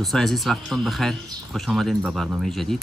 دوستای عزیز وقتتون بخیر. خوش آمدین به برنامه جدید.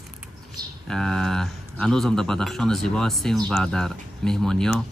هنوز هم در بدخشان زیبا هستیم و در مهمانی ها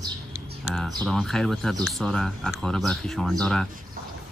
خداوند خیر بده دوستا را اقارب خویشاوندا را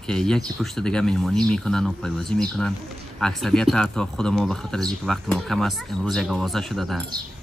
که یکی پشت دیگه مهمانی می‌کنن و پیوازی می‌کنن. اکثریت حتی خود ما به خاطر اینکه وقت ما کم است امروز یک آوازه شده در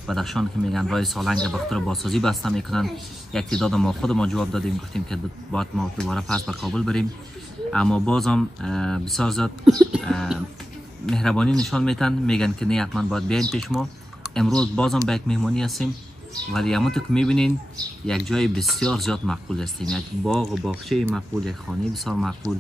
بدخشان که میگن رای سالنگ بختر باسازی بسته می‌کنن. یک تعداد ما خود ما جواب دادیم گفتیم که باید ما دوباره پس به کابل بریم. اما بازم بسیار زیاد مهربانی نشان میتن میگن که نه حتما باید بیاین پیش ما. امروز بازم به یک مهمانی هستیم. ولی همونطور که می‌بینین یک جای بسیار زیاد مقبول هستیم. یک باغ و باغچه مقبول یک خانه بسیار مقبول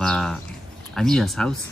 و امی از هاوس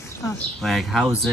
و یک هاوس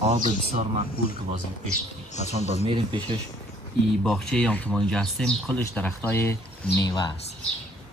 آب بسیار مقبول که بازم پیش پسان باز میریم پیشش. این باغچه هم که ما اینجا هستیم کلش درخت های میوه است.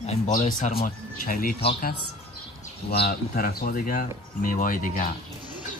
این بالای سر ما چیلی تاک است. و او طرف ها دیگه میوه دیگه.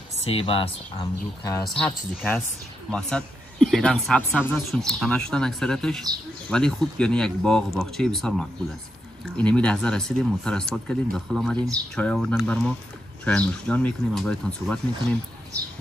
سیب است امروک است هر چیزی که است مقصد فعلا سبز سبز است چون پخته نشدن اکثرتش ولی خوب یعنی یک باغ و باغچه بسیار مقبول است. این می لحظه رسیدیم موتر استاد کردیم داخل آمدیم. چای آوردن بر ما. چای نوشیدن می‌کنیم امرایتان صحبت می‌کنیم.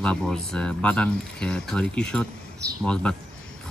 و باز بعدن که تاریکی شد باز به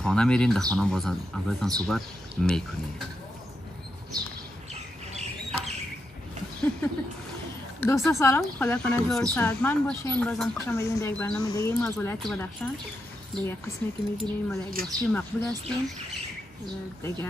خانه میریم در خانه باز امرایتان صحبت می‌کنیم. دوستا سلام. خدا کنه جور من باشین. بازم خوش آمدین در یک برنامه دیگه ما از ولایت بدخشان در یک قسمی که می‌بینیم ما در یک مقبول هستیم. دیگه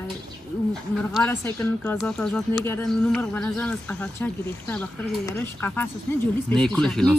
مرغا را سیکن که آزاد آزاد نگردن. اونو مرغ به نظرم از قفص گرفته بخاطر دیگرش قفص است. نه جولیس نه کلش لاس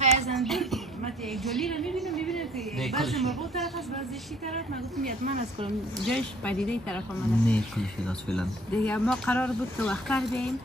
خیزنده مت جولی رو می‌بینم می‌بینم که بعضی مرغا طرف است بعضی شی طرف. من گفتم یاد من از کنم جایش پدیده طرف آمده. نه کلش لاس فعلا. دیگه ما قرار بود که وقت کردیم.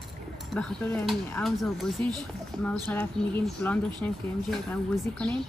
به خاطر یعنی اوز و بازیش ما طرف میگیم پلان داشتیم که اینجا یک بازی کنیم.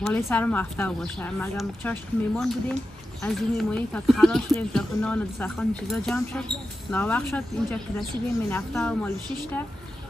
بالای سر ما هفته باشه. مگم چاشت میمون بودیم. از این میمونی تا خلاص شدیم تا نان و دسترخوان چیزا جمع شد. ناوقت شد. اینجا که رسیدیم من هفته و مال ششته.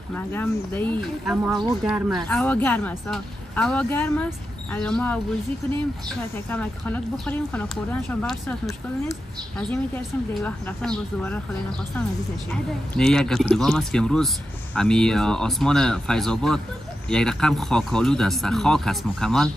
مگم دی اما هوا گرم است. هوا گرم است. هوا گرم است. ما بازی کنیم شاید کم خنک بخوریم خنک خوردنشون بر صورت مشکل نیست. از این میترسیم دی وقت رفتن روز دوباره خدای نخواستم عزیز نشیم نه یک گپ دیگه است که امروز امی آسمان فیض آباد یک رقم خاکالود است خاک است مکمل.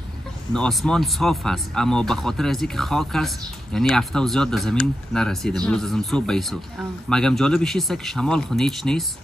آسمان صاف است اما به خاطر از اینکه خاک است یعنی هفته و زیاد در زمین نرسید امروز از صبح به صبح. مگم جالبش است که شمال خو هیچ نیست.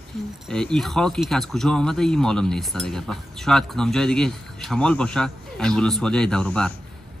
این خاکی که از کجا آمده این معلوم نیست. دیگه. شاید کدام جای دیگه شمال باشه. این ولسوالی دور بر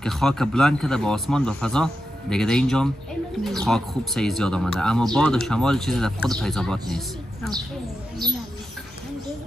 که خاک بلند کرده به آسمان و فضا. دیگه در اینجا خاک خوب سعی زیاد آمده. اما باد و شمال چیزی در خود فیضاباد نیست.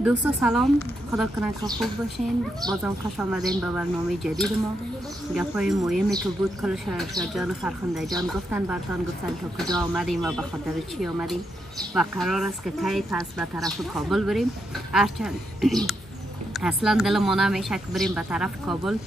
دوستا سلام. خدا کنه که خوب باشین. بازم خوش آمدین به برنامه جدید ما. گپای مهمی که بود. کل جان فرخنده جان. گفتن برتان گفتن که کجا آمدیم و به خاطر چی آمدیم. و قرار است که کی پس به طرف کابل بریم. هرچند اصلا دل ما نمیشه که بریم به طرف کابل.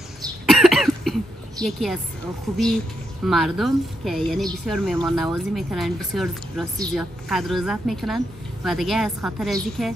یکی از خوبی مردم که یعنی بسیار میمان نوازی می‌کنن بسیار راستی زیاد قدر و می‌کنن و دیگه از خاطر ازی که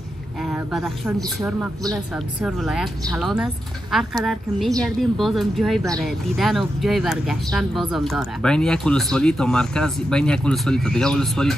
بدخشان بسیار مقبول است و بسیار ولایت کلان است. هر قدر که میگردیم بازم جای برای دیدن و جای برگشتن بازم داره. بین یک ولسوالی تا مرکز بین یک ولسوالی تا دیگه ولسوالی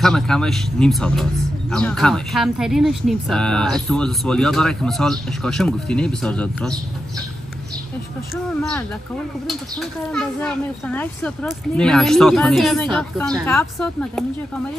کم کمش نیم ساعت راست. اما کمش. کمترینش نیم ساعت راست. تو ولسوالی ها داره که مثال اشکاشم گفتی نه؟ بسیار زیاد راست. اشکاشم من در کابل که بودم پسون کردم بعضی می‌گفتن 8 ساعت راست نه 8 ساعت بعضی می‌گفتن که 7 ساعت مگه اینجا کاملی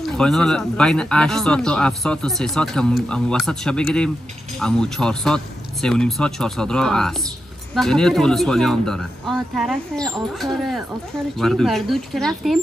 بین 8 ساعت تا 7 ساعت و 3 ساعت که امو وسط شب بگیریم امو 4 ساعت 3 و نیم ساعت 4 ساعت را است یعنی طول سوالی هم داره آه طرف آبشار آبشار چی وردوج که رفتیم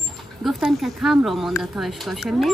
گفتن که کم را مانده تا اشکاشم نه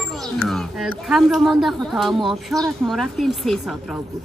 کم را مانده خود تا ما آبشارت ما رفتیم سه ساعت را بود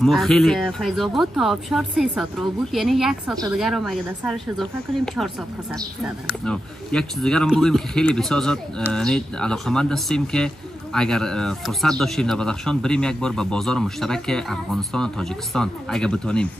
ما خیلی از فیض آباد تا آبشار سه ساعت را بود. یعنی یک ساعت دیگر رو اگه در سرش اضافه کنیم چهار ساعت خسر زدن یک چیز دیگر هم بگویم که خیلی بسیار زیاد یعنی علاقمند هستیم که اگر فرصت داشتیم در بدخشان بریم یک بار به بازار مشترک افغانستان و تاجیکستان اگر بتانیم.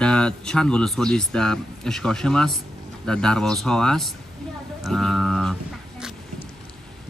در چند ولسوالی است در اشکاشم است در دروازها است.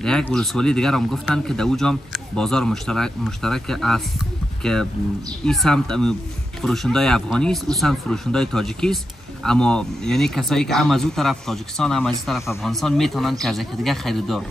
در یک ولسوالی دیگر هم گفتن که در اوجا بازار مشترک, مشترک است. که این سمت فروشنده افغانی است او سمت فروشنده تاجیکی است اما یعنی کسایی که هم از اون طرف تاجیکستان هم از این طرف افغانستان می‌تونن که از یک دیگه خریدار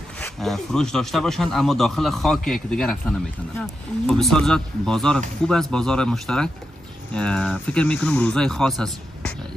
فروش داشته باشن اما داخل خاک یک دیگه رفتن نمی‌تونن. خب بسیار زیاد بازار خوب است بازار مشترک. فکر می‌کنم روزای خاص است.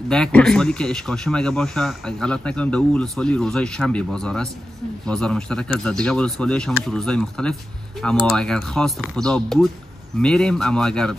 در یک ولسوالی که اشکاشم اگه باشه اگه غلط نکنم در او ولسوالی روزای شنبه بازار است. بازار مشترک است. در دیگه ولسوالی هم تو روزای مختلف. اما اگر خواست خدا بود میریم اما اگر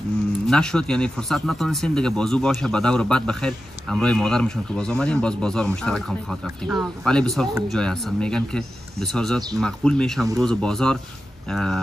نشد یعنی فرصت نتونستیم دیگه بازو باشه. به دور بعد بخیر امروی مادر میشون که باز آمدیم باز بازار مشترک هم خواهد رفتیم. ولی بسیار خوب جای هستن. میگن که بسیار زیاد مقبول میشم روز بازار.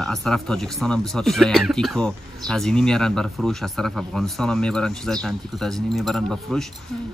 از طرف تاجیکستان هم بسیار چیزای انتیک و تزینی میارن برای فروش. از طرف افغانستان هم می‌برن چیزای انتیک و تزینی می‌برن به فروش.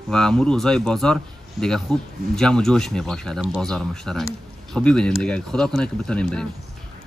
و امور روزای بازار دیگه خوب جمع و جوش می‌باشد بازار مشترک. خب ببینیم دیگه. خدا کنه که بتونیم بریم.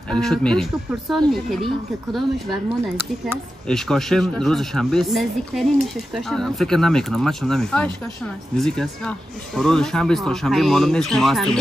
اگه شد میریم. که پرسان می‌کردی که کدامش بر ما نزدیک است؟ اشکاشم روز شنبه است. نزدیکترینش اشکاشم است؟ فکر نمی‌کنم من چون نمی‌کنم آشکاشم است. نزدیک است؟ آه، روز شنبه است تا شنبه معلوم نیست که ما هستیم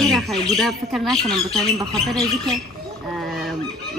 بوده فکر نکنم بتانیم به خاطر ازی که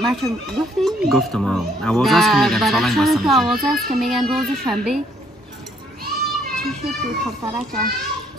ما چون گفتیم. گفتم آه. آواز است که میگن سالنگ بستم آواز است که میگن روز شنبه. چی شد تو خبرک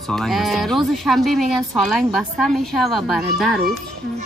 سالنگ روز شنبه میگن سالنگ بسته میشه و بر ده روز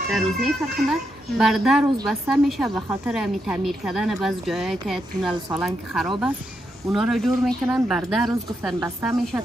ده روز نیفرخنده بر ده روز بسته میشه به خاطر امی تعمیر کردن بعض جایی که تونل سالنگ خراب است اونا رو جور می‌کنن. بر ده روز گفتن بسته میشه.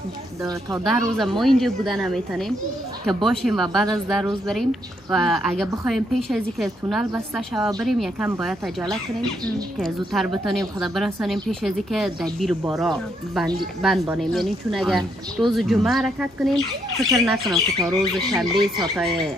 تا ده روز ما اینجا بودن نمی‌تونیم که باشیم و بعد از ده روز بریم و اگه بخوایم پیش از که تونل بسته شوه بریم یکم باید عجله کنیم که زودتر بتونیم خدا برسانیم پیش از که در بیر بارا بند, بند بانیم یعنی چون اگر روز جمعه حرکت کنیم فکر نکنم که تا روز شنبه ساعتای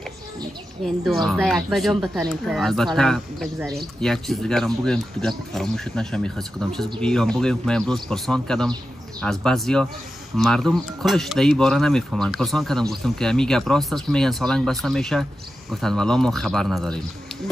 این دوازده یک بجام بتونیم که البته بگذاریم یک چیز دیگر هم بگویم تو گپ فراموشت نشه می‌خواستی کدام چیز بگی یا بگویم که من امروز پرسان کردم از بعضیا مردم کلش در این باره نمی‌فهمند پرسان کردم گفتم که می گپ راست است که میگن سالنگ بسته میشه گفتن والا ما خبر نداریم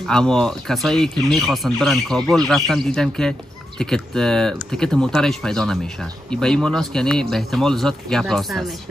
اما کسایی که می‌خواستند برن کابل رفتن دیدن که تکت تکت موترش پیدا نمیشه این به این معناست که یعنی به احتمال زیاد گپ راست است.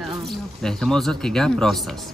به احتمال زیاد که گپ راست است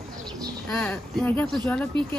گپ جالبی که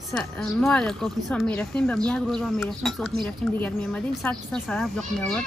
س- ما اگر کاپیسان می‌رفتیم به یک روز هم می‌رفتیم صبح می‌رفتیم دیگر میامدیم صد فیصد صدف دق می آورد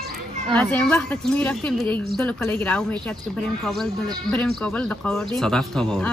از این وقت که می‌رفتیم دیگه دل کلی راو می‌کرد که بریم کابل دل- بریم کابل دق آوردیم. صدف تا آورده.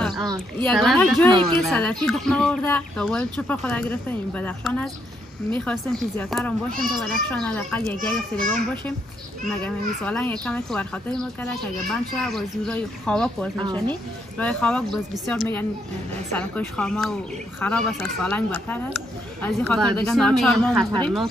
یگانه جایی دق که. صدفی دق نورده تا ول چپ خدا گرفته این بدخشان است. می‌خواستیم که زیادتر هم باشیم تا بدخشان حداقل یک یک افتادگان باشیم. مگر همین سالن یک کمی که ورخاطه ما کرده که اگر بند شد باز جورای خاوک باز میشنی. رای خاوک باز بسیار میگن سرکش خامه و خراب است از سالنگ بتر است. از این خاطر و دیگه ناچار ما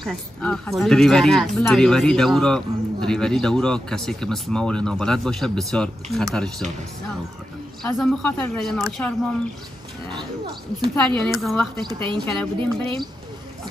دریوری. دورا دریوری دورا کسی که مثل ما ولی نابلد باشه بسیار خطرش زیاد است. از اون بخاطر دیگه ناچار ما زودتر یعنی از اون وقتی که تعیین کرده بودیم بریم.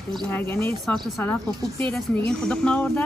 دیگه یعنی ساعت صدف و خوب تیر است نگین خود دق نورده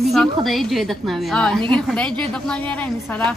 میگیم خدای جای دق نمیاره آه نگین خدای جای دق نمیاره این صدف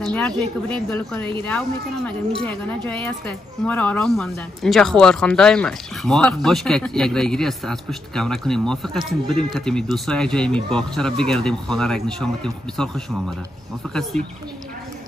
دمیار جایی که بریم دل کار گیره او می‌کنم اگر میجه یگانه جایی است که ما را آرام مانده اینجا خوارخوندای ما ما باش که یک- رایگیری است از پشت کامرا کنیم موافق هستیم بریم که تیمی دوستا یک جای می باغچه را بگردیم خانه را یک نشان بدیم خب بسیار خوشم آمده موافق هستی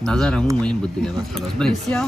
نظر همون مهم بود دیگه بس خلاص. بریم. بسیار.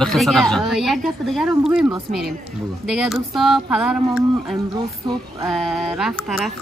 بخیر دیگه صدف جان یک گپ دیگر هم بگویم باز میریم. دیگه دوستا پدرم هم امروز صبح رفت طرف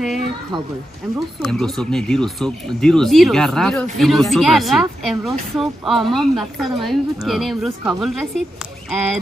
کابل. امروز صبح؟ امروز صبح نه دیروز صبح دیروز دیگر رفت امروز صبح رسید. رفت امروز صبح آه، ما مقصد ما بود که. یعنی امروز کابل رسید.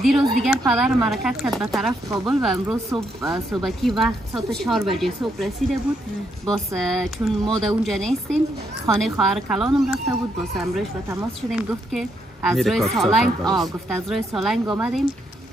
دیروز دیگر پدرم حرکت کرد به طرف کابل و امروز صبح صبحکی وقت ساعت چهار بجه صبح رسیده بود. باز چون ما در اونجا نیستیم خانه خواهر کلانم رفته بود. باز امروز به تماس شدیم. گفت که از روی سالنگ. آه گفت از روی سالنگ آمدیم.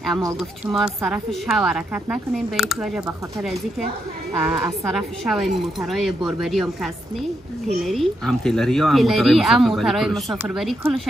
اما گفت شما از طرف شو حرکت نکنین. به یک وجه به خاطر ازی که از طرف شو این موترهای باربری هم کست نی. تیلری. هم تیلری هم موترهای مسافربری کلش.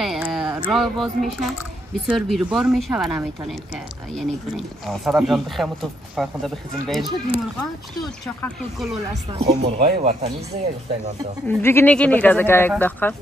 راه باز میشه. بسیار بیروبار میشه و نمی‌تونید که یعنی برین آه، صدف جان بخیر تو فرخونده بخیزیم بریم. چه مرغا؟ چطور چقدر گلول هستن خب مرغای وطنی دیگه گفتن تو دیگه نگی نیره دیگه یک دقیقه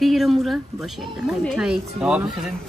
بگیرم موره باشه یک دقیقه بخیزیم.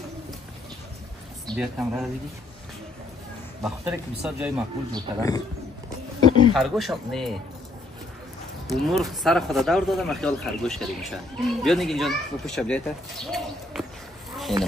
بیا کامرا رو دیگه. به خاطر که بسیار جای مقبول جور کردن خرگوش هم نه. اون مرغ سر خدا دور دادم خیال خرگوش کردی میشه بیا نگین اینجا بپوش شبلیت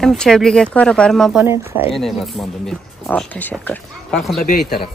ام چبلیگه کار بر ما بانید خیلی اینه بس ماندم بیا آه تشکر فرخنده بیا این طرف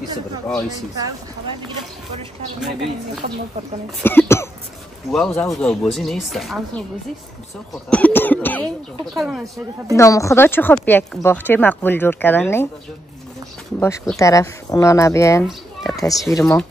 ایسا برو آه ایسی ایسی طرف. واو زاو بازی نیست خوب ای، خوب کلان است شده خب نام خدا چه خوب یک باغچه مقبول جور کردن نه باش کو طرف اونا نبیاین در تصویر ما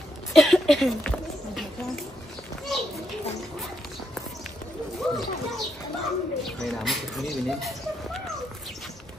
خیلی همه که می‌بینید.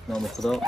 نام خدا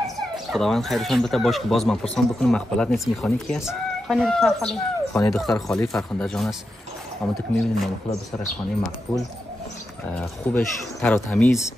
خداوند خیرشان بده باش که باز من پرسان بکنم مقبلت نیست می‌خوانی کی است خانه دختر خالی خانه دختر خالی فرخنده جان است همونطور که می‌بینید نام خدا بسر خانه مقبول خوبش تر و تمیز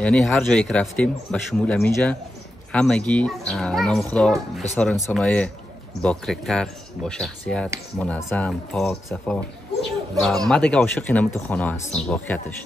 یعنی هر جایی که رفتیم به شمول همینجا همگی نام خدا بسیار انسان های با کرکتر با شخصیت منظم پاک صفا و من دیگه عاشق اینم تو خانه هستم واقعیتش.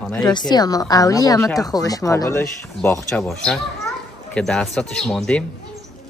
خانه راستی اما اولی هم تو خوبش. مقابلش باغچه باشه که در حسرتش ماندیم.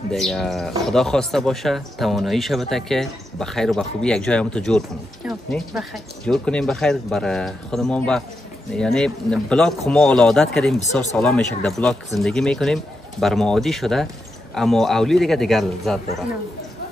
دیگه خدا خواسته باشه تواناییش بده که به خیر و به خوبی یک جای هم تو جور کنیم. نه؟ بخیر جور کنیم بخیر برای خودمون و یعنی بلاک ما عادت کردیم بسیار سالا میشه که در بلاک زندگی می‌کنیم. بر ما عادی شده اما اولی دیگه دیگر لذت داره.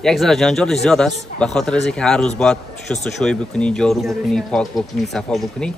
یک ذره جنجالش زیاد است. به خاطر از که هر روز باید شستشویی بکنی جارو بکنی پاک بکنی صفا بکنی.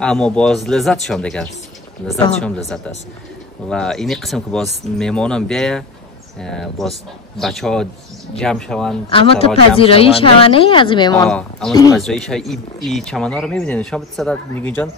اما باز لذتش هم دیگر است. لذتش هم لذت است. و این قسم که باز میمانم بیایه باز بچه ها جمع شوند اما تو پذیرایی؟ شوانه از میمان اما تو پذیراییش های ای, ای چمن ها رو می‌بینید شما بتصدد نگین جان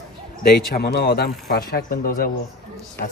در چمن ها آدم فرشک بندازه و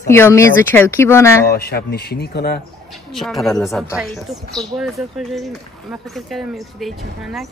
یا میز و چوکی بانه. شب نشینی کنه چقدر لذت بخش تو است فوتبال زیاد خوش داریم من فکر کردم میفته این چمنک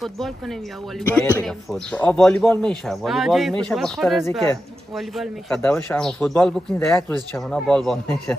فوتبال کنیم یا والیبال دیگه دیگه کنیم؟ فوتبال. آه والیبال میشه. والیبال میشه بخاطر از با که والیبال میشه. قدوش اما فوتبال بکنی در یک روز چمن ها بال بال میشه.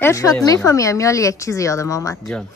ارشاد میمانه. می‌فهمی امیال یک چیز یادم آمد. جان.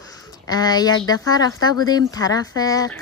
یک دفعه رفته بودیم طرف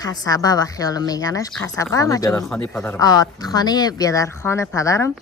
قصبه و خیال میگنش. قصبه خانه ما بیادر چون- خانه پدرم. آه خانه بیادرخان پدرم.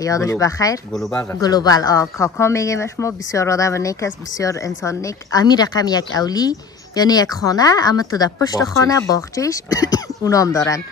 یادش بخیر. گلوبل رفتم. گلوبل آه کاکا میگیمش ما بسیار آدم نیک است بسیار انسان نیک. امی رقم یک اولی یعنی یک خانه اما تو در پشت. خانه باغچهش. اونام دارن.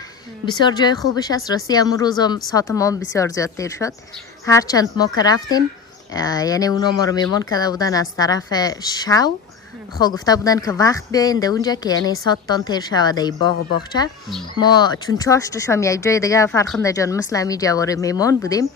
بسیار جای خوبش است. راستی امروز روزم ساعت ما هم بسیار زیاد تیر شد هرچند ما که رفتیم یعنی اونا ما رو میمان کرده بودن از طرف شو خب گفته بودن که وقت بیاین در اونجا که یعنی تان تیر شود در باغ و باغچه. ما چون چاشتش هم یک جای دیگه فرخنده جان مثل امی جواره میمان بودیم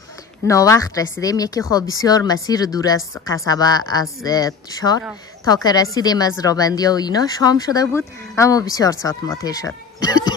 ناوقت رسیدیم. یکی خب بسیار مسیر دور از قصبه از شهر. تا که رسیدیم از رابندیا و اینا شام شده بود اما بسیار ساعت ما تیر شد.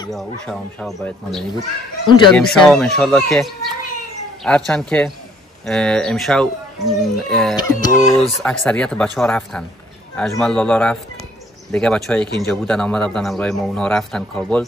یا او شام شام باید ماندنی بود. اونجا بسیار. انشالله که هرچند که امشب امروز اکثریت بچه ها رفتن. اجمل لالا رفت. دیگه بچه هایی که اینجا بودن آمده بودن امرای ما اونها رفتن کابل.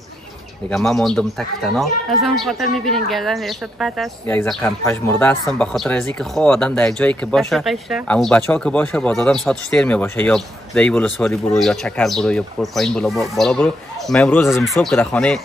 دیگه من ماندم تک تنها. از اون خاطر می‌بینین گردن ریاست پت است یک زقن پش مرده هستم. به خاطر از اینکه خو آدم در یک جایی که باشه. اما بچه ها که باشه باز آدم ساعتش دیر می باشه یا دی بلو سواری برو یا چکر برو یا پر پایین بالا بالا برو. من امروز از صبح که در خانه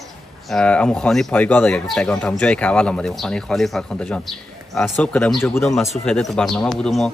امو خانه پایگاه دیگه گفتگان تا جایی که اول آمدیم خانه خالی فرخنده جان. از صبح که در اونجا بودم ایده تو برنامه بودم و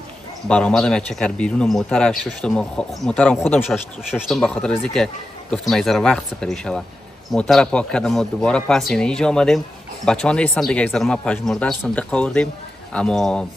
برآمدم یک چکر بیرون و موتر ششتم و موترم خودم ششت- ششتم به خاطر از اینکه گفتم یک ذره وقت سپری شود. موتر پاک کردم و دوباره پس اینه اینجا آمدیم. بچه ها نیستن دیگه یک ذره ما پژمرده هستن دق آوردیم. اما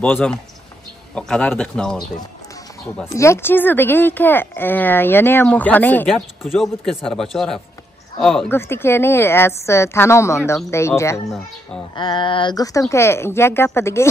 بازم قدر دق نآوردیم. خوب است. یک چیز دیگه ای که یعنی امو گپ کجا بود که سر بچه ها رفت؟ آه گفتی که یعنی از تنها ماندم در اینجا. نه. گفتم که یک گپ دیگه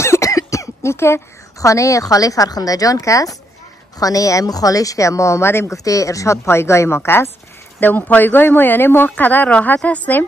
ای که خانه خاله فرخنده جان که است خانه امو خالش که ما آمدیم گفته ارشاد پایگاه ما که است در اون پایگاه ما یعنی ما قدر راحت هستیم.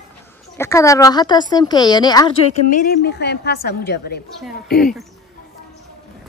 قدر راحت هستیم که یعنی هر جایی که میریم می‌خوایم پس همونجا بریم.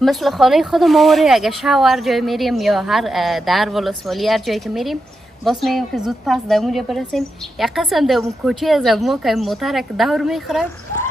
مثل خانه خود ما وری اگه شو هر جای میریم یا هر در ولسوالی هر جایی که میریم باز میگیم که زود پس در اونجا برسیم. یک قسم در اون کوچه از ما که موترک دور می‌خوره.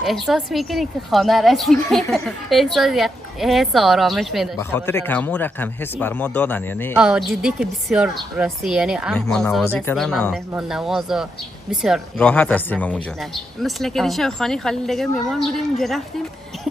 احساس می‌کنی که خانه رسیدی احساس یک حس آرامش میده به خاطر که همون رقم حس بر ما دادن یعنی آه جدی که بسیار راستی یعنی هم مهمان نوازی کردن،. مهمان نواز و بسیار راحت هستیم اونجا. مثل که دیشب خانه خالی دیگه میمان بودیم اونجا رفتیم.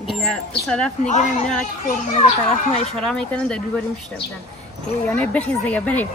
دیگه صرف نگیریم نه که خور خانه که طرف ما اشاره می‌کنن در دوباره میشته بودن. که یعنی بخیز دیگه بریم.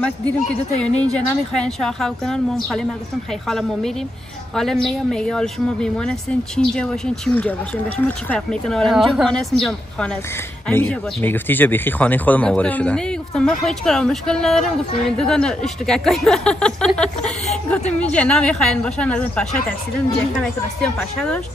ما دیدیم که دو تا یونه اینجا نمی‌خواین شاخه کنن. ما هم خاله ما گفتم خیلی خاله ما میریم. خاله میگه میگه حالا شما میمون هستین چی اینجا باشین چی اونجا باشین؟ به شما چی فرق می‌کنه؟ حالا اینجا خانه است اونجا خانه است. همینجا باشین. می‌گفتی جا بیخی خانه خودم آواره شده. نه گفتم من خواهی هیچ کار مشکل ندارم گفتم این دو تا اشتکاکای گفتم اینجا نمی‌خواین باشن از این پشه ترسیدم. اینجا کمی که راستی هم پشه داشت.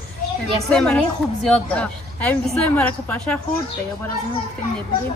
یک سه خوب زیاد داشت. همین بسای ما را که پاشه خورد دیگه بعد از ما گفتیم نبودیم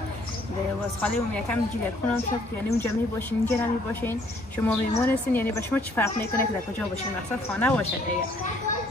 اون یکم جیگر خونم شد. یعنی اونجا می باشین اینجا نمی باشین. شما میمون هستین یعنی به شما چی فرق می‌کنه که در کجا باشین؟ مقصد خانه باشه دیگه.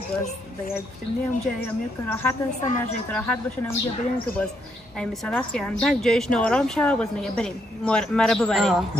باز دیگه گفتیم نه اونجا یا می که راحت هستن نه جای راحت باشن اونجا بریم که باز این مثلا که اندک جایش نارام شه باز میگه بریم مرا ببریم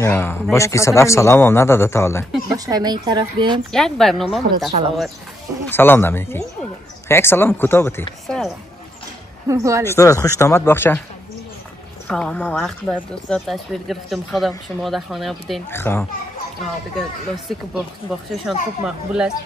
باش که صدف سلام هم نداده تا حالا. باش خیمه این طرف بیایم. یک برنامه سلام. متفاوت. سلام. نمیدی یک سلام کوتاه بتی ولی چطور خوش آمد باخچه. ما وقت بر دوستا تصویر گرفتم خودم شما در خانه بودین. خب آه دیگه باخت باخششان خوب مقبول است.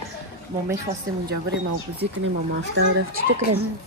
ما می‌خواستیم اونجا بریم و بازی کنیم و مافته رفت. چی کنیم؟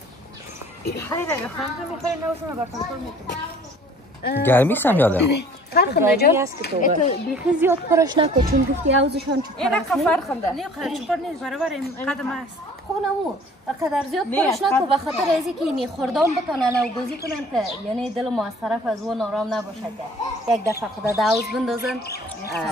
گرمی سم یادم. فرق نجات اتو بیخی زیاد پرش نکن چون گفتی عوضشان چه این پرست رقم نی؟ فرق ده نه خیلی چکار نیست. برابر این قدم است خب نمو قدر زیاد پرش نکن به خاطر ازی که اینی خوردان بکنن و بازی کنن که یعنی دل ما از طرف از اون آرام نباشه که یک دفعه خدا دعوز بندازن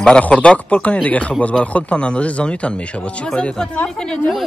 برای خوردا که پر کنی دیگه خب باز برای خودتان اندازه زانویتان میشه باز چی فایده تان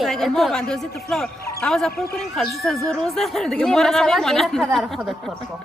اگر ما اندازه طفلا عوض پر کنیم خالص از زور روز نداره دیگه ما نه را مثلا نمیمانه این قدر خودت پر کن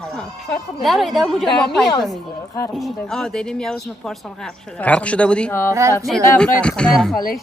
قدر در ایده اونجا ما پایپا می‌گیریم آه دیدیم یه ما پارسال غرق شده غرق شده بودی غرق نه، شده بود. نه، غرق خالش.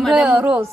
مادم روز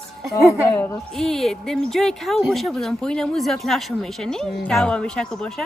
ای دم جای کو باشه بودم پایین مو زیاد لاشم میشه نه کو میشه که باشه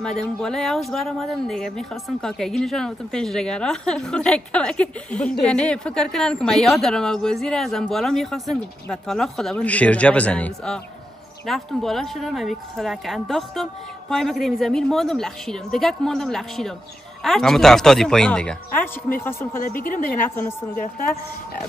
مادم بالا یاوز بار آمدم دیگه می‌خواستم کاکگی نشان بودم پیش دگرا خدا کمک یعنی فکر کنن که من یاد دارم ابوزیر ازم بالا می‌خواستم که به طلاق خدا بند شیرجه بزنی. رفتم بالا شدم من خدا که انداختم پای ما که دمی زمین ماندم لخشیدم دیگه که ماندم لخشیدم که تا افتادی پایین دیگه. هر چی که می‌خواستم خدا بگیرم دیگه نتونستم گرفته.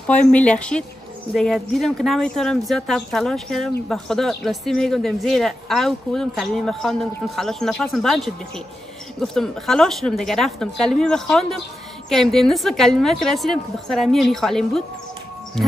پای میلخشید دیگه دیدم که نمی‌تونم زیاد تب تلاش کردم. به خدا راستی میگم دم زیر او که بودم کلمه ما خواندم گفتم خلاص نفسم بند شد بخی گفتم خلاص شدم دیگه رفتم کلمه ما خواندم که ام دیم نصف کلمه که رسیدم که دختر امی می خالیم بود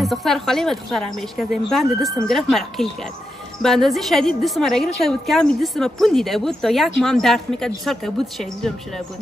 از دختر خالی و دختر امیش که بند دستم گرفت مرا قیل کرد. به اندازه شدید دست مرا گرفته بود که همی دست ما پوندیده بود تا یک ماه هم درد می‌کرد بسیار که بود شدیدم شده بود.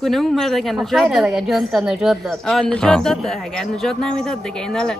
کنه اون مرد اگر نجات داد دیگه جان تا نجات داد. آه نجات داد اگر نجات نمی‌داد دیگه اینال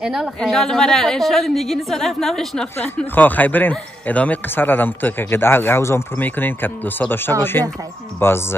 اینال خیلی اینال از مرا ارشاد دیگه نیست رفت نمیشناختن. خب خیلی برین. ادامه قصه را دم تو که عوضان پر می‌کنین که دوستا داشته باشین. باز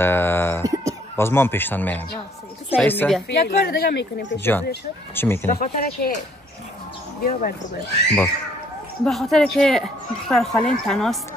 باز ما هم پیشتان میایم صحیح است؟ یک کار دیگه می‌کنیم. جان. چی به می‌کنی خاطر که بیا بر. باز. به خاطر که دختر خاله این تناست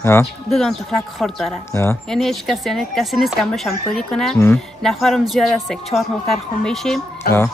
دو دان تفلک خورد داره. یعنی هیچ کسی یعنی کسی نیست که همش همکاری کنه. نفرم زیاد است یک چهار موتر خون میشیم.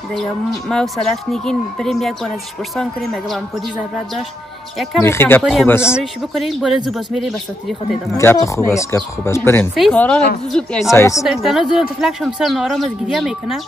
دیگه ما و صدف نگین بریم یک بار ازش پرسان کنیم اگه به همکاری ضرورت داشت. یک کم همکاری خوب است. همکاریش بکنیم بار زو باز میریم ساتری خود ادامه گپ خوب است گپ خوب است. برین. سیست کارا را زود یعنی. تنها دو دان تفلک شما بسیار نارام از می‌کنه.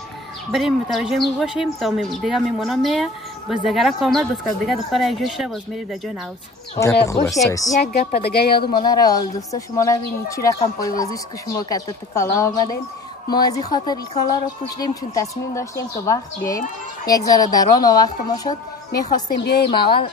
بریم متوجه مو باشیم تا دیگه میمونم میه. باز دیگه کامل باز که دیگه دختر یک شده باز میریم در جای نوز آره گپ خوب باش است یک, گپ دیگه یادم نره دوستا شما نبینی چی رقم پایوازیش که شما کتت کالا آمدین ما از این خاطر این کالا رو پوشیدیم چون تصمیم داشتیم که وقت بیاییم یک ذره دران وقت ما شد می‌خواستیم بیاییم اول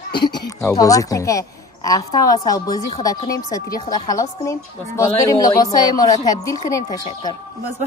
او تا وقتی. که هفته و سو بازی خدا کنیم ساتری خدا خلاص کنیم. باز بریم لباسای ما. را تبدیل کنیم. تشکر.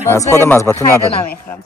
از خودم از بتون. نمی‌خورم.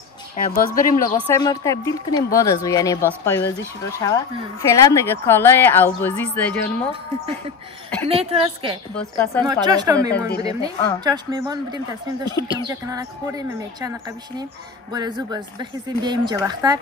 باز بریم لباسای ما رو تبدیل کنیم. بعد از او یعنی باز پایوازی شروع شود. فعلا دیگه کالای او بازی است در جان ما. نه تو است که باز پسند ما چاشت میمون بودیم. نه؟ چاشت میمون بودیم تصمیم داشتیم که اونجا کنانک خوردیم هم یک چند دقیقه بشینیم بالا زو باز بخیزیم بیایم اینجا وقتر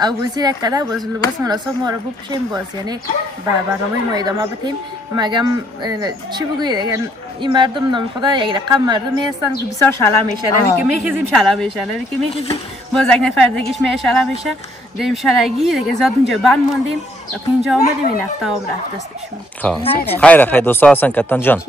او بازی را کده باز لباس مناسب ما رو بپوشیم باز یعنی به برنامه ما ادامه بدیم. مگم اه، چی بگوید اگر این مردم نام خدا یک رقم مردمی هستن که بسیار شلا میشه. نمی که میخیزیم شلا میشه. نمی که میخیزیم باز یک نفر دیگهش میشه شلا میشه. دیم شلگی دیگه زیاد اونجا بند موندیم. تا اینجا آمدیم این هفته هم رفت دستشون خب. خیر خیر دوستا هستن کتان جان؟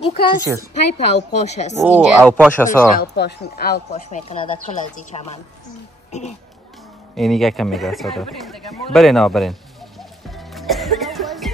او کس او پاش است او، او پاش آه. او پاش می‌کنه در کل از چمن. این دیگه کم میگه برین آ برین.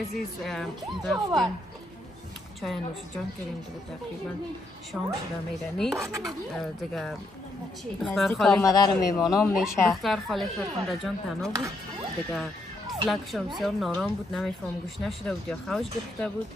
عزیز رفتیم چای نوش جان کردیم دیگه تقریبا شام شده میرنی اه، دیگه دختر نزدیک خاله آمدن میمانان میشه. دختر خاله فرخنده جان تنها بود. دیگه فلکشم بسیار نارام بود نمیفهم گوش نشده بود یا خوش گرفته بود.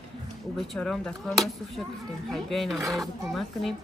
او بیچاره هم در کار مصروف شد گفتیم خیلی بیاین هم باید کمک کنیم.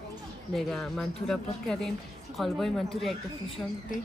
دیگه منتور پر کردیم قالبای منتور یک دفعه نشان بدید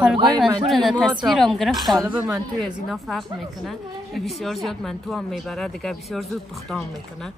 قالبای منتور در ما تا تصویرم گرفتم. قالب منتور از اینا فرق می‌کنه بسیار زیاد منتو هم می‌بره دیگه بسیار زود پخته هم می‌کنه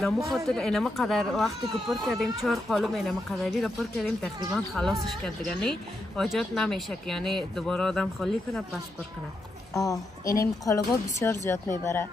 دمو خاطر اینما قدر وقتی که پر کردیم چهار قالب اینما قدری را پر کردیم تقریبا خلاصش کرد دیگه نه حاجت نمیشه که یعنی دوباره آدم خالی کنه پس پر کنه آه این این قالبا بسیار زیاد می‌بره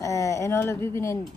اه، اینا رو ببینین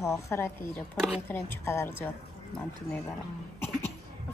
تا آخر که ایره پر می‌کنیم چقدر زیاد منتو می‌بره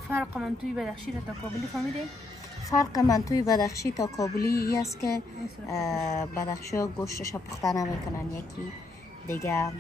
فرق من توی بدخشی رو تا کابلی فهمیدیم فرق منتوی بدخشی تا کابلی ای است که بدخشی ها گوشتش رو پخته نمی‌کنن یکی دیگه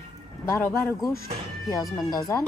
برابر گوشت پیاز مندازن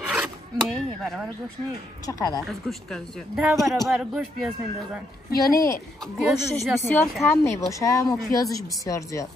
نه برابر گوشت نه چقدر از گوشت کرد زیاد ده برابر گوشت پیاز میندازن یعنی گوشتش بسیار. کم می‌باشه اما پیازش بسیار زیاد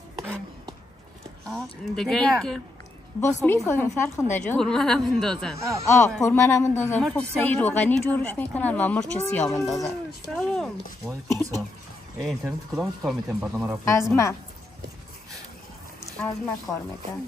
دیگه دیگه. که باز می‌فهمیم فرخنده جان؟ قرمه هم اندازن. آه مرچ خوب سیاه سعی روغنی جورش می‌کنن و مرچ سیاه مندازن وعلیکم سلام. ای اینترنت کدام کار می‌تونم برنامه را از؟ من از من کار می‌کنم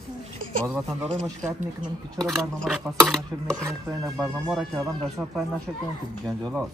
باز وطندارای ما شکایت می‌کنن که چرا برنامه را پسند نشر می‌کنید؟ تو این برنامه را که آدم در سر پای نشر کنید. که جنجال هست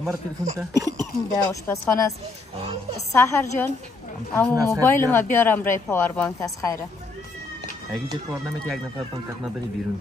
مرا تلفن در آشپزخانه است سهر جان اما موبایل ما بیارم رای پاور بانک از خیره اگه جا کار نمیتی یک نفر تان تک نبری بیرون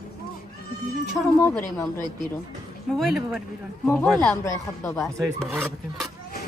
چرا ما بریم امروز بیرون موبایل ببر بیرون موبایل امروز خود ببر اسم موبایل بتیم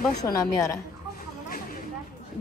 باشون میاره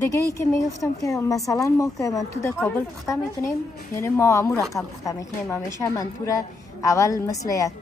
دیگه ای که می‌گفتم که مثلا ما که من تو در کابل پخته می‌کنیم یعنی ما امو رقم پخته می‌کنیم همیشه من تو را اول مثل یک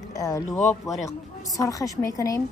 لواب وارق سرخش می‌کنیم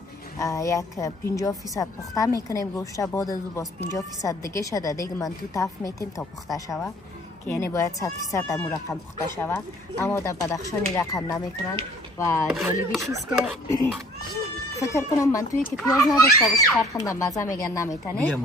یک 50 فیصد پخته می‌کنیم گوشت بعد از او باز 50 فیصد دیگه شده. دیگه من تو تف میتیم تا پخته شوه که یعنی باید 100 فیصد امو رقم پخته شوه. اما در بدخشانی رقم نمی‌کنن. و جالبیش است که فکر کنم من توی که پیاز نداشته باشه فرخنده مزه میگن نمیتنه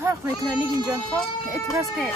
فرق می‌کنه نگین جان. خواه اعتراض که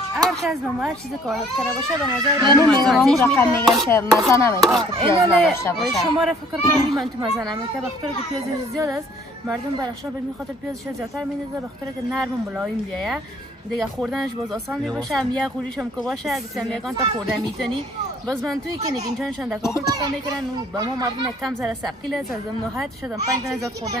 هر کس به ما هر چیزی که کرده باشه به نظر من همون رقم میگن که مزه نمی‌تونه که پیاز نداشته باشه. شما را فکر کنید من تو مزه نمی‌کنه به خاطر که پیاز زیاد است مردم برشا به خاطر پیازش زیادتر میندازه. به خاطر که نرم و ملایم بیایه دیگه خوردنش باز آسان می‌باشه هم یه قوریش هم که باشه گفتم یکان تا خورده می‌تونی. باز من توی که نگین چانشان در کابل پخته می‌کنن و به ما مردم کم ذره ثقیل است از نهایت شدم پنج تن زیاد خورده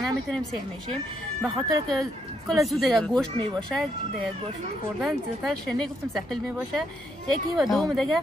نمی‌تونیم سیر میشیم. به خاطر که کل زود دیگه گوشت می‌باشه دیگه گوشت خوردن زیادتر شنه گفتم ثقیل می‌باشه. یکی و دوم دیگه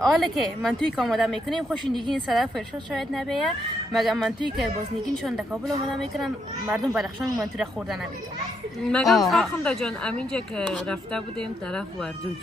حالا که من توی که آماده می‌کنیم خوش دیگه این صدا فرشاد شاید نبیه مگر من توی که باز نگینشون در کابل آماده می‌کنن مردم بدخشان من توی را خورده نمی‌کنن. آه. مگم فرخنده جان امینجا که رفته بودیم طرف وردوج.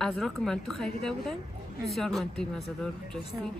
از را که منتو خریده بودن بسیار منتوی مزدار بود راستی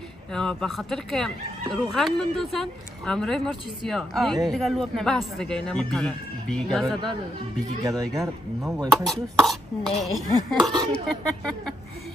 به خاطر که روغن مندازن امروی مرچ سیاه؟ دیگه لوب نمی‌کنن بس دیگه اینا مکره بیگی بیگی گدایگر نام وای فای توست؟ نه.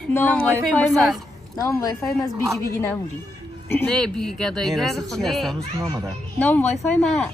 نام نام وای فای مز نام وای فای مز بیگی بیگی نموری نه بی این گدایگر رسید چی هست؟ خونه نام وای فای ما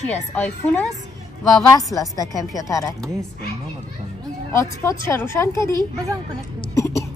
چی است آیفون است و وصل است در کامپیوتره نیست کنید هاتسپاتش روشن کردی؟ بزن کنه.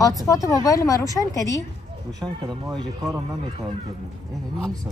هاتسپات موبایل ما روشن کردی روشن کردم ما ایجا کارم نمی‌تونیم کردیم این نیست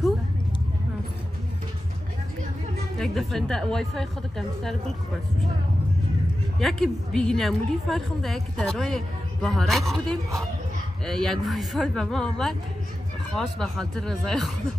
کو یک دفعه وای فای خود کمپیوتر بل کو بس روشن. یکی بیگی نمودی فرخنده یکی در راه بهارک بودیم یک وای فای به ما آمد خاص به خاطر رضای خدا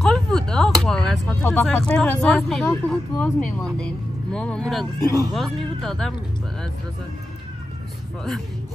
قلب بود آه از خاطر رضای خدا باز خدا می‌بود. که بود باز میبود آدم از رضا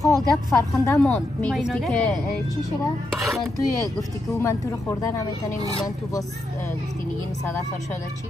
خب گپ فرخنده ماند می‌گفتی که چی شده من توی گفتی که او من تو رو خورده نمی‌تونیم من تو باز اه، گفتی نگین صدا فرشاده چی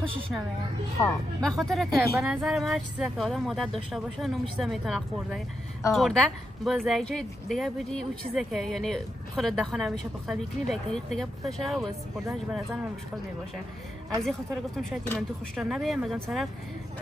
خوشش نمیاد خب به خاطر که به نظر من هر چیزی که آدم عادت داشته باشه اون چیزا می‌تونه خورده. خورده باز در جای دیگه بری اون چیزی که یعنی خودت در خانه همیشه پخته می‌کنی به طریق دیگه پخته شه و باز خوردنش به نظر من مشکل می‌باشه از این خاطر گفتم شاید من تو خوشتر نبیه. مگم طرف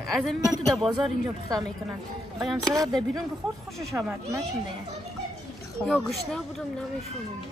از این من تو در بازار اینجا پخته می‌کنن مگم طرف در بیرون که خورد خوشش آمد. من چی میگم یا گشنه بودم نمی‌فهمم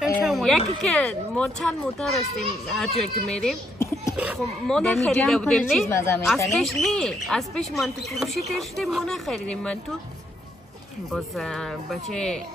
چند یکی که ما چند موتر هستیم هر جایی که میریم. خب ما نخریده بودیم نه؟ می‌کنی؟ از پیش نه. از پیش من تو فروشی کشیدیم ما نخریدیم من تو باز بچه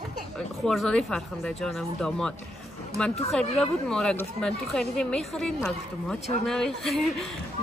خورزاده فرخنده جانم داماد. من تو خریده بود ما را گفت من تو خریدیم می‌خرید ما گفتم ما چرا نمی‌خرید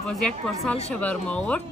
باز یک پارسالش بر ما آورد.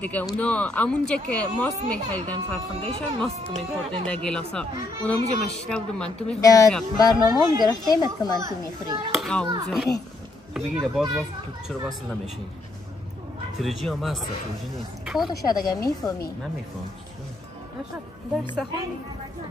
دیگه اونا همونجا که ماست میخریدن فرخندهشان ماست تو میخوردن در گلاسا اونا اونجا مشیره بود من تو در میخوردن برنامه هم گرفتیم که من تو می‌خوری آه اونجا. بگیر باز باز تو چرا وصل نمیشین؟ ترجی هم هست ترجی نیست. خودش دیگه می‌فهمی. من میفهم درس خواهی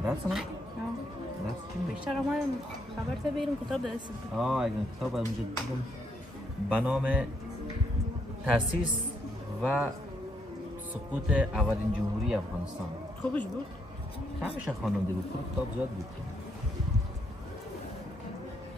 درس نه؟ درس چرا اومدم خبر تا بیرون کتاب درس آه اگر کتاب اونجا دیدم. به نام تاسیس و سقوط اولین جمهوری افغانستان. خوبش بود؟ همیشه خواننده بود پر کتاب زیاد بود.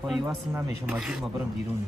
پای وصل نمیشه. مجبور ما برم بیرون.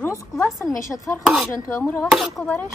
روز وصل می‌شد فرق جان تو امور وصل کو برش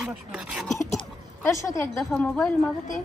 هر شد یک دفعه موبایل ما بده.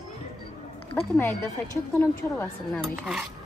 بده من یک دفعه چک کنم چرا وصل نمیشم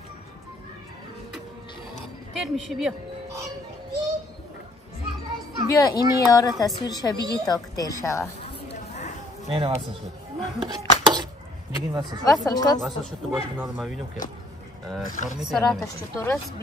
تیر میشی؟ بیا. بیا اینی یار تصویر شبیه تا که تیر شوه. نه نه وصل شد. میگین وصل شد. وصل شد؟ وصل شد تو باش کنار ما ببینم که کار یا سرعتش. چطور است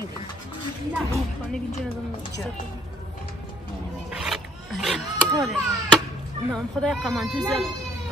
آره نام خدا قمانتوز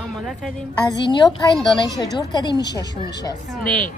آماده کردیم از اینیا پنج دانش جور کردیم میشه شو میشه نه این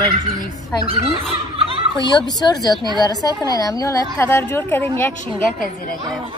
بنجی نیست. پنجمی خب یا بسیار زیاد می‌بره. سعی کنین امیال یک قدر جور کردیم یک شنگک از زیره گرفت.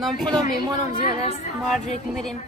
نام خدا میمانم زیاد است. ما هر جایی که میریم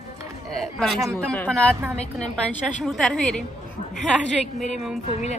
اه، باش پنج هم موتر. تم قناعت نمی‌کنیم پنج شش موتر میریم. هر جایی که میریم اون فامیل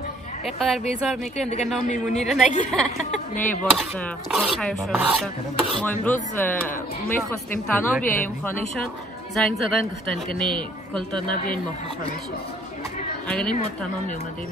یک قدر بیزار می‌کنیم دیگه نام میمونی رو نگیرن نه باز خدا خیر شد. ما امروز می‌خواستیم تنها بیاییم خانهشان. زنگ زدن گفتن که نه کلتا نبیاین ما خفه میشیم اگر ما تنها می اومدیم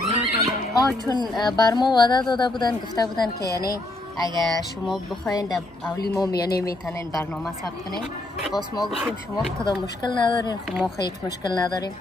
آه چون بر ما وعده داده بودن گفته بودن که یعنی اگر شما بخواین در اولی ما میانه می‌تونین برنامه ثبت کنین. باز ما گفتیم شما کدام مشکل ندارین؟ خب ما خیلی مشکل نداریم.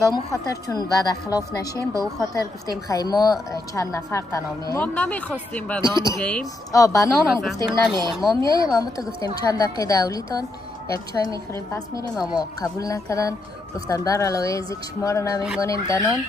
با مو خاطر چون بعد خلاف نشیم به او خاطر گفتیم خیلی ما چند نفر تنها ما نمی‌خواستیم به نان بیاییم. آه بنان هم. گفتیم نمیاییم ما میاییم اما تو گفتیم چند دقیقه دولیتان یک چای می‌خوریم پس میریم اما قبول نکردن. گفتن بر علاوه از اینکه شما رو نمیمانیم دنان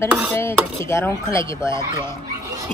بریم جای دیگران کلگی باید بیایم.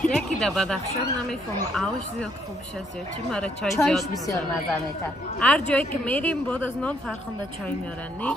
یکی در بدخشان نمیفهم آوش زیاد خوبش است یا چی؟ مرا چای چایش زیاد بسیار. مزه میتر هر جایی که میریم بعد از نان فرخنده چای میارن نه؟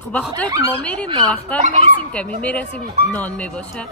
خب بخاطر که ما میریم نوختر می‌رسیم که می می‌رسیم نان می‌باشه.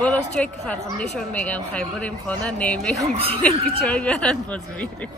بعد از چای که فرخندهشون میگن خیلی بریم خانه نه میگم بشینیم که چای بیارن باز میریم.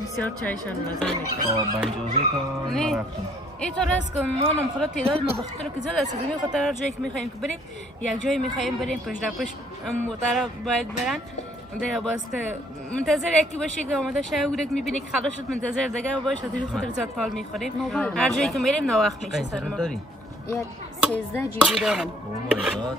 بسیار چایشان مزه می‌کنه. با بنجازه تا نه. اینطور است که ما نام خدا تعداد ما بخاطر که زیاد است می خاطر هر جایی که می‌خوایم که بریم یک جایی می‌خوایم بریم پشت در پشت موتر باید برن دیگه باز که منتظر یکی باشی که آماده شه او که می‌بینی که خلاص شد منتظر دیگه باشه تا خاطر زیاد حال می‌خوریم هر جایی که میریم ناوقت میشه سر ما؟ یک سیزده جیبی دارم او مای گاد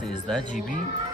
13 جی بی آه،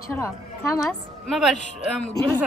چرا؟ کم است؟ من برش گوز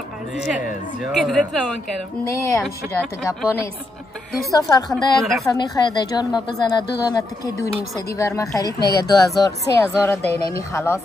که دیده توان کردم نه همشه جهت گپا نیست دوستا فرخنده یک دفعه می‌خواه در جان ما بزنه دو دانه تکه دو نیم سدی بر من خرید میگه دو هزار سه هزار دینمی خلاص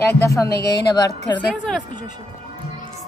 یک دفعه میگه اینه برد کرده سه هزار از کجا شد؟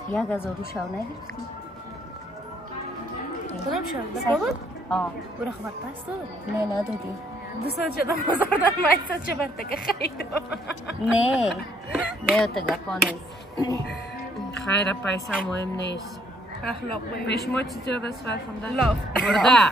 یک هزار رو شو نگیر کدام شو؟ بکنم؟ آه برای خبر پس داره؟ نه نه دادی 200 bazardan maysa chabartaga xaridor не не это гапонес хайра пайса муҳим нест اخلاق پشما چی زیاد صرف خونده؟ لاف گرده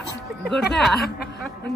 گرده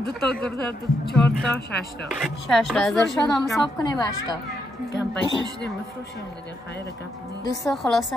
دو تا گرده دو چهار تا شش تا شش تا از ارشاد هم حساب کنیم هشت تا کم پیسه شدیم بفروشیم دیگه خیر گپ نیست خلاصه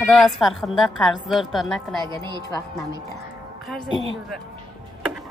خدا از فرخنده قرضدار تا نکنه اگه هیچ وقت نمیده قرض میدوزه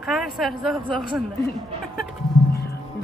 Kāds ir zog zogšana?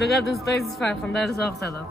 Tagad uztaisīs farfanda ar zogšanu.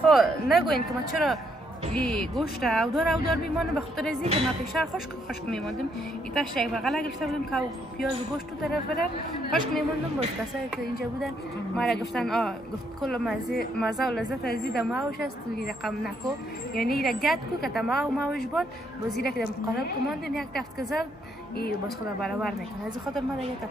خو نگوین که ما چرا ای گوشت اودار اودار میمانه به خاطر از اینکه ما پیشتر خشک خشک میماندیم. ای تاش یک بغل گرفته بودیم که او پیاز و گوشت تو طرف بره خشک میماندیم. باز کسایی که اینجا بودن ما را گفتن آ گفت کل مزه مزه و لذت از این ماوش است توی رقم نکو. یعنی ایره گد کو که تمام ماوش باد باز ایره که دم قالب کماندیم یک تفت که زد ای باز خدا برابر می‌کنه از خاطر ما دیگه که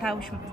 تاوش می‌کنیم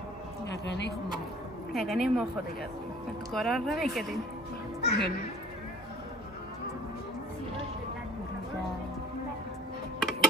اگر نه خب یعنی ما خود دیگر تو کارا رو نمی‌کردیم.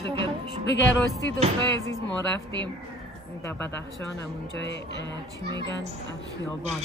دیگه دیگه راستی دوستای عزیز ما رفتیم در بدخشان همون جای چی میگن؟ خیابان.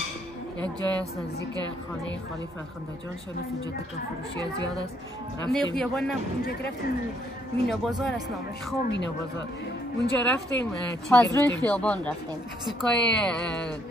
یک جای است نزدیک خانه خالی فرخنده جان شنه اونجا تکه فروشی ها زیاد است. نه رفتیم. خیابان نه. اونجا که رفتیم مینا بازار است نامش. خب مینا بازار. اونجا رفتیم چی از خیابان رفتیم. سکای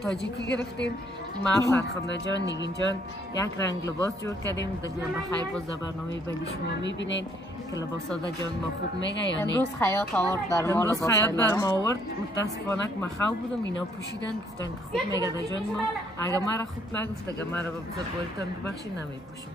تاجیکی گرفتیم. ما فرخنده جان نگین جان یک رنگ لباس جور کردیم. دیگه بخیر باز در برنامه بعدی شما می‌بینید که لباس ها جان ما خوب میگه یا نه؟ امروز خیاط آورد بر ما امروز لباس خیاط ما. بر ما آورد. متاسفانه که مخو بودم اینا پوشیدن گفتن که خوب میگه در جان ما. اگه مرا خوب نگفت اگه مرا به بزرگوارتان ببخشید نمیپوشم.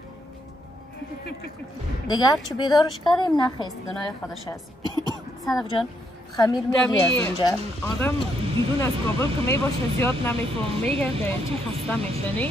دیگر چه بیدارش کردیم؟ نخیست گناه خودش است. صدف جان. خمیر میری از اینجا. آدم بیرون از کابل که می باشه زیاد نمیفهم میگرده چه خسته میشه نه؟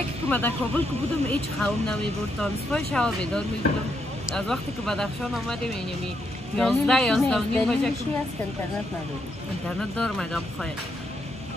یکی که من در کابل که بودم هیچ خواب نمی‌برد. تا نصفای شب بیدار می بودم از وقتی که بدخشان آمدیم اینمی یازده یازده و نیم بجه که است؟ که اینترنت نداری. اینترنت دارم اگه بخواید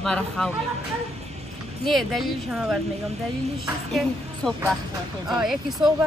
مرا خواب نه دلیلش هم برات میگم. دلیلش است که صبح وقت آه یکی صبح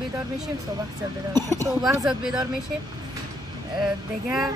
بیدار میشیم صبح وقت زود بیدار میشیم. صبح وقت زود بیدار میشیم. دیگه.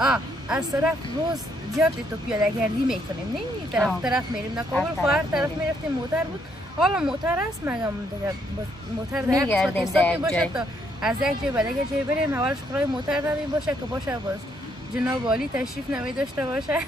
آه از طرف روز زیاد تو پیاده گردی می‌کنیم. نه طرف آه. طرف میریم. نه کابل هر خو هر طرف. می‌رفتیم موتر بود. حالا موتر است مگم دیگه موتر در یک باشه. تا از یک جای به دیگه جای بریم. اولش خدای موتر نمی باشه که باشه باز. جناب والی تشریف نمی داشته باشه.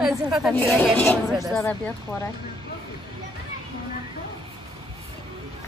از خاطر خمیر دیگه رو گرمی بفروش زده است. زده بیاد خوراک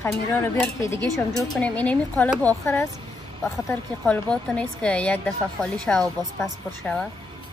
خمیرا رو بیار پیدگی شم جور کنیم. این می قالب آخر است. به خاطر که قالبات نیست که یک دفعه خالی شوه و باز پس پر شوه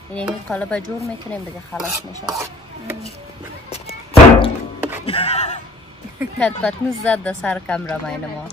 این می قالب جور می‌کنیم دیگه خلاص میشه. کت پتنوس زد در سر کمرمین ما.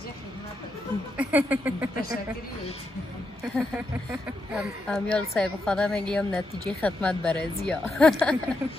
هم- امیال صاحب خانه میگیم نتیجه خدمت برزیا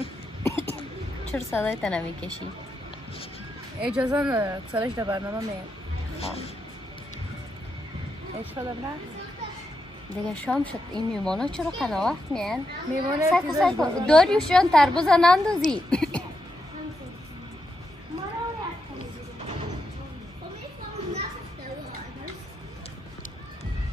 چرا صدای تنمی کشی؟ اجازه نداره سالش در برنامه میاد. هذا بالعكس دیگه شام شد. این میمانا چرا قنا وقت میان؟ میمونه سکو سکو. داریوش جان تربوز نندازی.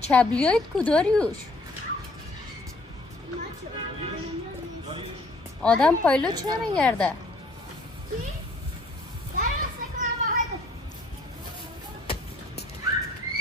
چبلیایت کو داریوش؟ آدم پایلوچ نمیگرده.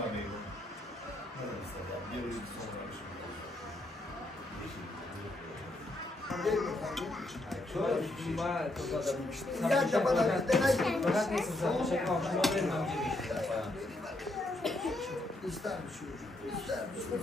Hasan abi. Zaten bana demez ki. İster misin? İster misin?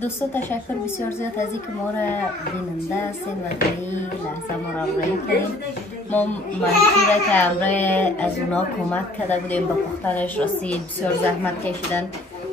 دوستو تشکر بسیار زیاد از اینکه ما را بیننده هستین و در لحظه ما را همراهی کردین. ما را که همراه از اونا کمک کرده بودیم به پختنش راستی بسیار زحمت کشیدن.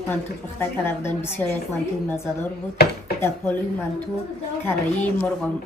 منتو پخته کرده بودن بسیار یک منتوی مزدار بود. در پالوی منتو کرایی مرغ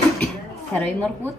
کرایی مرغ بود.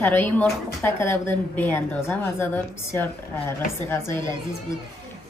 کرایی مرغ پخته کرده بودن به اندازه مزدار بسیار راستی غذای لذیذ بود.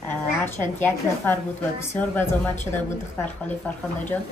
هرچند یک نفر بود و بسیار بزامت شده بود. دختر خالی فرخنده جان.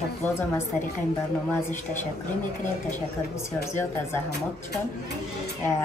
خب بازم از طریق این برنامه ازش تشکری می‌کنیم. تشکر بسیار زیاد از زحماتشان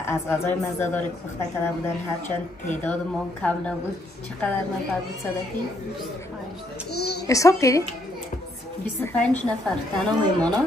از غذای مزداری که پخته کرده بودن. هرچند تعداد ما کم نبود. چقدر نفر بود صدقی؟ حساب کردی؟ 25 نفر تنها میمانا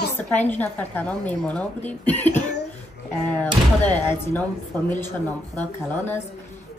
25 نفر تنها میمانا بودیم. خود از اینا فامیلشون نام خدا کلان است.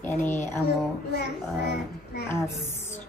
یعنی اما اه، از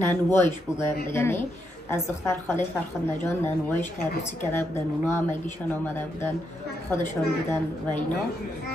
ننوایش بگویم دیگه نه؟ از دختر خاله فرخنده جان ننوایش که عروسی کرده بودن اونا همگیشان آمده بودن خودشان بودن و اینا.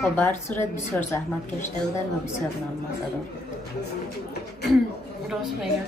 خب بر صورت بسیار زحمت کشته بودن و بسیار نان مزه دار بود. راست میگم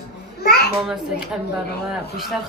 ما طریق این برنامه بیشتر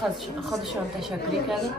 خودشان تشکری کردیم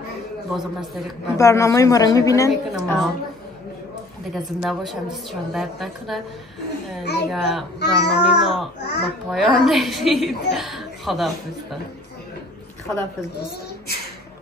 بازم از طریق برنامه ما رو می‌بینن؟ دیگه زنده باشم دستشان درد نکنه دیگه برنامه ما به پایان رسید خداحافظ. خداحافظ دوست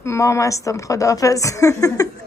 ما هستم خداحافظ.